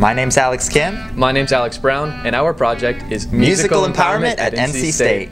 My name's Alex Kim. My name's Alex Brown, and our project is Musical, Empowerment, at NC State.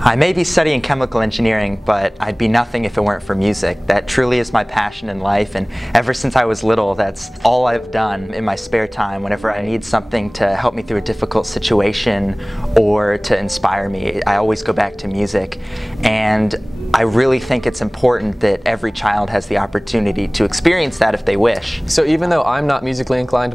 I may be studying chemical engineering, but I'd be nothing if it weren't for music. That truly is my passion in life, and ever since I was little, that's all I've done in my spare time whenever I need something to help me through a difficult situation or to inspire me. I always go back to music. And I really think it's important that every child has the opportunity to experience that if they wish. So even though I'm not musically inclined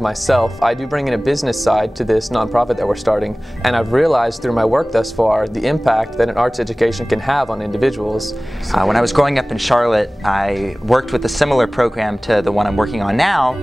myself, I do bring in a business side to this nonprofit that we're starting, and I've realized through my work thus far the impact that an arts education can have on individuals. Uh, when I was growing up in Charlotte, I worked with a similar program to the one I'm working on now,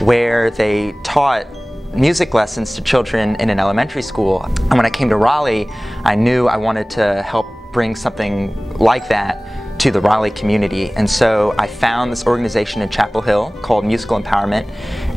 where they taught music lessons to children in an elementary school. And when I came to Raleigh, I knew I wanted to help bring something like that to the Raleigh community. And so I found this organization in Chapel Hill called Musical Empowerment,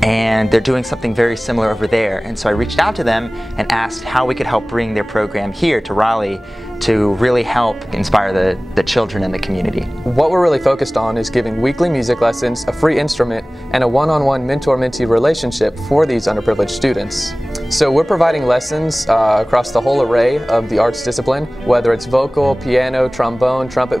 and they're doing something very similar over there. And so I reached out to them and asked how we could help bring their program here to Raleigh to really help inspire the, the children in the community. What we're really focused on is giving weekly music lessons, a free instrument, and a one-on-one mentor-mentee relationship for these underprivileged students. So we're providing lessons uh, across the whole array of the arts discipline, whether it's vocal, piano, trombone, trumpet,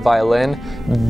violin.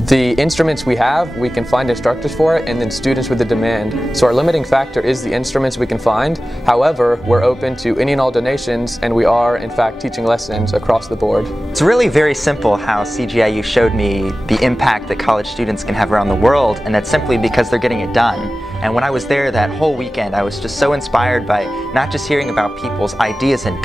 The instruments we have, we can find instructors for it, and then students with the demand. So our limiting factor is the instruments we can find. However, we're open to any and all donations, and we are, in fact, teaching lessons across the board. It's really very simple how CGIU showed me the impact that college students can have around the world, and that's simply because they're getting it done. And when I was there that whole weekend, I was just so inspired by not just hearing about people's ideas and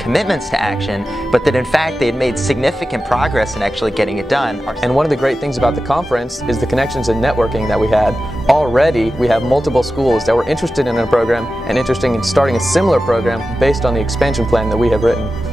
commitments to action, but that in fact they had made significant progress in actually getting it done. And one of the great things about the conference is the connections and networking that we had. Already, we have multiple schools that were interested in our program and interested in starting a similar program based on the expansion plan that we have written.